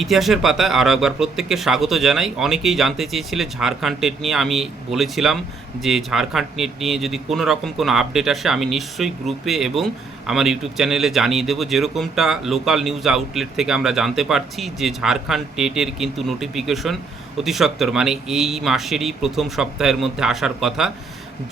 ইতিহাসের পাতায় আরও একবার প্রত্যেককে স্বাগত জানাই। অনেকেই জানতে চেয়েছিলে ঝাড়খণ্ড টেট নিয়ে। আমি বলেছিলাম যে ঝাড়খণ্ড টেট নিয়ে যদি কোনো রকম কোনো আপডেট আসে, আমি নিশ্চয়ই গ্রুপে এবং আমার ইউটিউব চ্যানেলে জানিয়ে দেবো। যেরকমটা লোকাল নিউজ আউটলেট থেকে আমরা জানতে পারছি যে ঝাড়খণ্ড টেটের কিন্তু নোটিফিকেশন অতি সত্বর মানে এই মাসেরই প্রথম সপ্তাহের মধ্যে আসার কথা।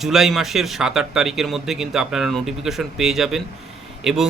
জুলাই মাসের সাত আট তারিখের মধ্যে কিন্তু আপনারা নোটিফিকেশন পেয়ে যাবেন। এবং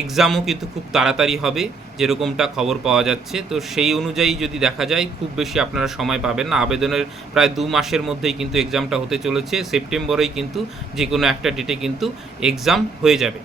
এক্সামও কিন্তু খুব তাড়াতাড়ি হবে, যেরকমটা খবর পাওয়া যাচ্ছে। তো সেই অনুযায়ী যদি দেখা যায়, খুব বেশি আপনারা সময় পাবেন না। আবেদনের প্রায় দু মাসের মধ্যেই কিন্তু এক্সামটা হতে চলেছে। সেপ্টেম্বরেই কিন্তু যে কোনো একটা ডেটে কিন্তু এক্সাম হয়ে যাবে।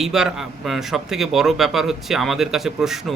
এইবার সব থেকে বড় ব্যাপার হচ্ছে, আমাদের কাছে প্রশ্ন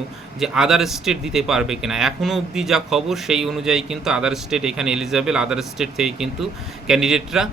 যে আদার স্টেট দিতে পারবে কিনা। এখনও অবধি যা খবর, সেই অনুযায়ী কিন্তু আদার স্টেট এখানে এলিজেবল আদার স্টেট থেকে কিন্তু ক্যান্ডিডেটরা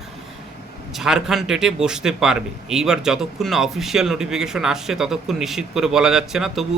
ঝাড়খণ্ড টেটে বসতে পারবে। এইবার যতক্ষণ না অফিসিয়াল নোটিফিকেশন আসছে, ততক্ষণ নিশ্চিত করে বলা যাচ্ছে না। তবু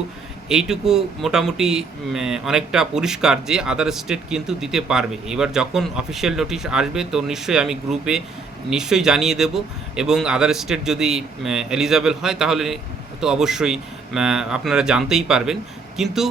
এইটুকু মোটামুটি অনেকটা পরিষ্কার যে আদার স্টেট কিন্তু দিতে পারবে। এবার যখন অফিসিয়াল নোটিশ আসবে, তো নিশ্চয়ই আমি গ্রুপে নিশ্চয়ই জানিয়ে দেব। এবং আদার স্টেট যদি এলিজেবল হয়, তাহলে তো অবশ্যই আপনারা জানতেই পারবেন। কিন্তু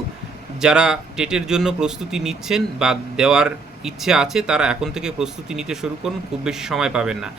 যারা টেটের জন্য প্রস্তুতি নিচ্ছেন বা দেওয়ার ইচ্ছে আছে, তারা এখন থেকে প্রস্তুতি নিতে শুরু করুন, খুব বেশি সময় পাবেন না।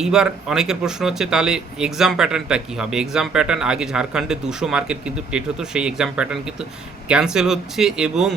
এইবার অনেকের প্রশ্ন হচ্ছে, তাহলে এক্সাম প্যাটার্নটা কী হবে? এক্সাম প্যাটার্ন আগে ঝাড়খণ্ডে দুশো মার্কের কিন্তু টেট হতো, সেই এক্সাম প্যাটার্ন কিন্তু ক্যান্সেল হচ্ছে এবং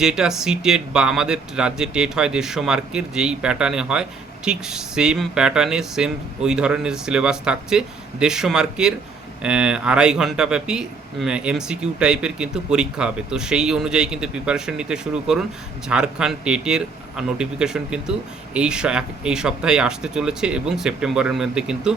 যেটা সিটেড বা আমাদের রাজ্যে টেট হয় দেড়শো মার্কের যেই প্যাটার্নে হয়, ঠিক সেম প্যাটার্নে সেম ওই ধরনের সিলেবাস থাকছে, দেড়শো মার্কের আড়াই ঘণ্টা ব্যাপী এমসিকিউ টাইপের কিন্তু পরীক্ষা হবে। তো সেই অনুযায়ী কিন্তু প্রিপারেশন নিতে শুরু করুন। ঝাড়খণ্ড টেটের নোটিফিকেশন কিন্তু এই এই সপ্তাহে আসতে চলেছে এবং সেপ্টেম্বরের মধ্যে কিন্তু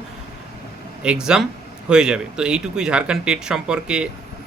এক্সাম হয়ে যাবে। তো এইটুকুই ঝাড়খণ্ড টেট সম্পর্কে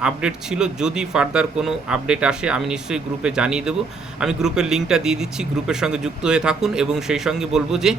আপডেট ছিল। যদি ফার্দার কোনো আপডেট আসে, আমি নিশ্চয়ই গ্রুপে জানিয়ে দেবো। আমি গ্রুপের লিঙ্কটা দিয়ে দিচ্ছি। গ্রুপের সঙ্গে যুক্ত হয়ে থাকুন এবং সেই সঙ্গে বলব যে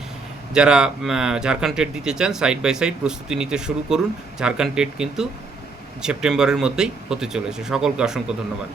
যারা ঝাড়খণ্ড টেট দিতে চান সাইড বাই সাইড প্রস্তুতি নিতে শুরু করুন। ঝাড়খণ্ড টেট কিন্তু সেপ্টেম্বরের মধ্যেই হতে চলেছে। সকলকে অসংখ্য ধন্যবাদ।